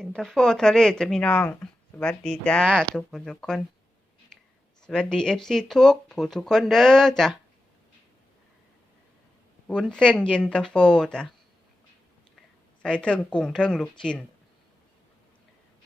เห็นตะโฟทะเลจะพี่น้อง สวัสดีจ้าทุกคนทุกคน สวัสดีเอฟซีทุกผู้ทุกคนเด้อจ้ะวุ้นเส้นเย็นตาโฟจ้ะใส่เทิงกุ้งเทิงลูกชิ้น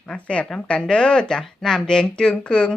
มาแสบน้ำกันเด้อจ้ะน้ำแดงจึงครึง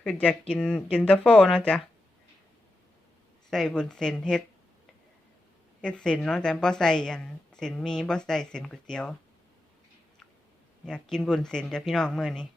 คืออยากกินเย็นตาโฟเนาะจ้ะ ใส่บนเส้นเฮ็ดเฮ็ดเส้นเนาะแต่บ่ใส่อันเส้นมีบ่ใส่เส้นก๋วยเตี๋ยว อยากกินบุญเส้นจ้ะพี่น้องมื้อนี้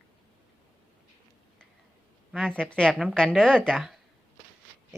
มาแซ่บๆน้ำกันเด้อจ้ะ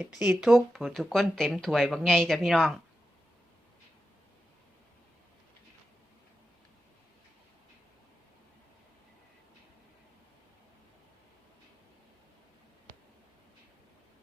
FC ทุกผู้ทุกคนเต็มถ้วยบักใหญ่จ้ะพี่น้อง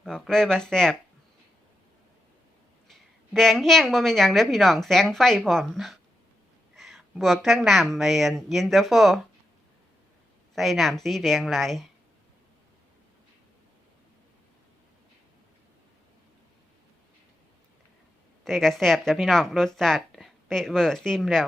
บอกเลยว่าแซ่บ แดงแห้งบ่เป็นอย่างเด้อพี่น้องแสงไฟพร้อม บวกทั้งน้ำไปอันเย็นตาโฟ ใส่น้ำสีแดงไหลแต่ก็แซ่บจ้ะพี่น้องรสชาติเปะเวอร์ซิมแล้ว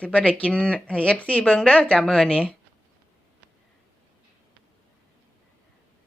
สิบ่ได้กินให้ FC เบิงเด้อจ้ะมื้อนี้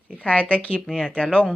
สิท้ายแต่คลิปเนี่ยจะลง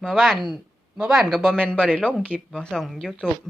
เมื่อวานเมื่อวานก็บ่แม่นบ่ได้ลงคลิปบ่ส่อง YouTube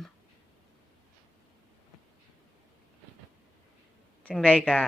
จังใดก็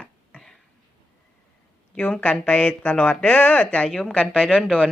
ยุ่มกันไปตลอดเด้อจ้ะยุ่มกันไปโดน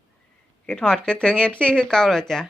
ๆคือทอดคือถึง FC คือเก่าแล้วจ้ะ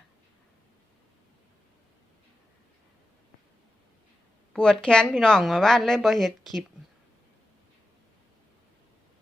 ปวดแขนพี่น้องมื่อวานเลยบ่เฮ็ดคลิป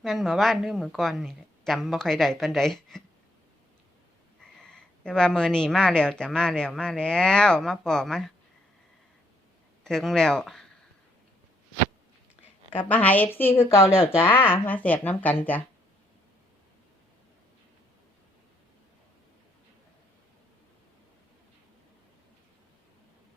แม่นมื่อวานหรือเมื่อก่อนนี่จำบ่ค่อยได้ปานใด แต่ว่ามือนีมาแล้วจะมาแล้วมาแล้วมาพอมาถึงแล้วกลับมาหา FC คือเก่าแล้วจ้ามาแสบน้ำกันจ้ะ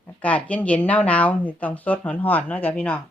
อากาศเย็นๆหนาวๆนี่ต้องสดหอนๆเนาะจ้ะพี่น้อง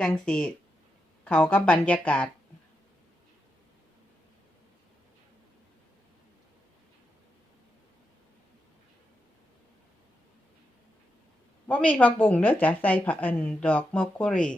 จังสิเขากับบรรยากาศ บ่มีผักบุ้งเด้อจ้ะใส่ผักอันดอกมอคคุรี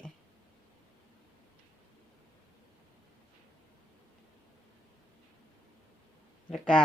แล้วก็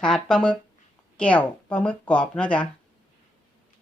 ขาดปลาหมึกแก้วปลาหมึกกรอบเนาะจ้ะ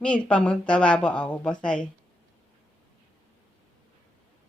มีปลาหมึกแต่ว่าบ่เอาบ่ใส่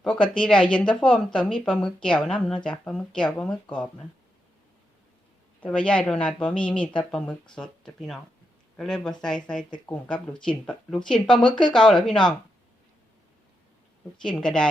ปกติแล้วเย็นตาโฟมต้องมีปลาหมึกแก้วนํเนาะจ้ะปลาหมึกแก้วปลาหมึกกรอบนะแต่ว่ายายโดนัทบ่มีมีแต่ปลาหมึกสดจ้ะพี่น้อง ก็เลยบ่ใส่ใส่แต่กุ้งกับลูกชิ้นปลาลูกชิ้นปลาหมึกคือเก่าเหรอพี่น้อง ลูกชิ้นก็ได้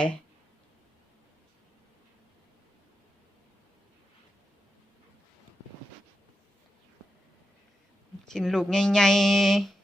ชิ้นลูกใหญ่ๆ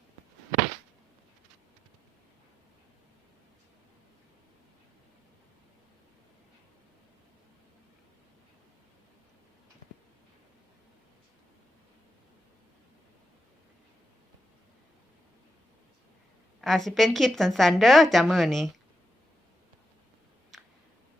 อาจสิเป็นคลิปสั้นๆเด้อจ้ะมือนี้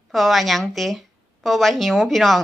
เพราะว่ายังติเพราะว่าหิวพี่น้อง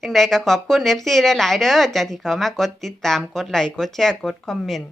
จังใดก็ขอบคุณ FC หลายๆเด้อจ้ะที่เขามากดติดตามกดไลค์กดแชร์กดคอมเมนต์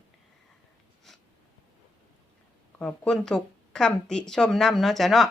ขอบคุณทุกคำติชมน้ำเนาะจ้ะเนาะ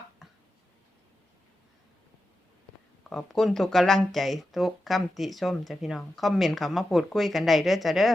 ขอบคุณทุกกำลังใจทุกคำติชมจ้ะพี่น้อง คอมเมนต์เขามาพูดคุยกันได้เด้อจ้ะเด้อ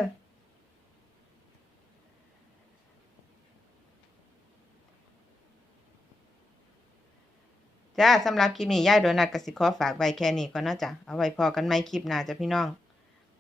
จ้าสำหรับคลิปนี้ย่ายโดนัทกสิขอฝากไว้แค่นี้ก่อนเนาะจ้ะเอาไว้พอกันไม่คลิปหน้าจ้ะพี่น้อง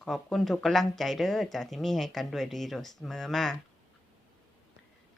ขอบคุณทุกกำลังใจเด้อจ้ะที่มีให้กันด้วยดีโดเสมอมา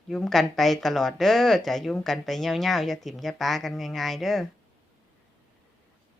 ยุ่มกันไปตลอดเด้อจะยุ่มกันไปเงี้ยวๆอย่าถิ่มอย่าปากันง่ายๆเด้อ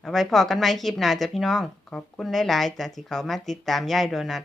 เอาไว้พอกันไหมคลิปหน้าจ้ะพี่น้อง ขอบคุณหลายๆจ้ะที่เขามาติดตามย่ายโดนัท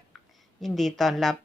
ยินดีต้อนรับ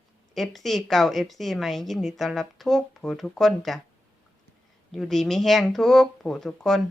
FC เก่า FC ใหม่ยินดีต้อนรับทุกผู้ทุกคนจ้ะอยู่ดีมีแห้งทุกผู้ทุกคน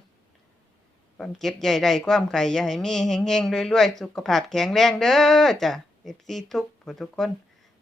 ความเก็บใหญ่ใดความไข่อย่าให้มีเฮงๆรวยๆ สุขภาพแข็งแรงเด้อจ้ะเอฟซีทุกผู้ทุกคน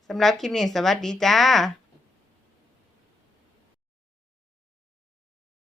สำหรับคลิปนี้สวัสดีจ้า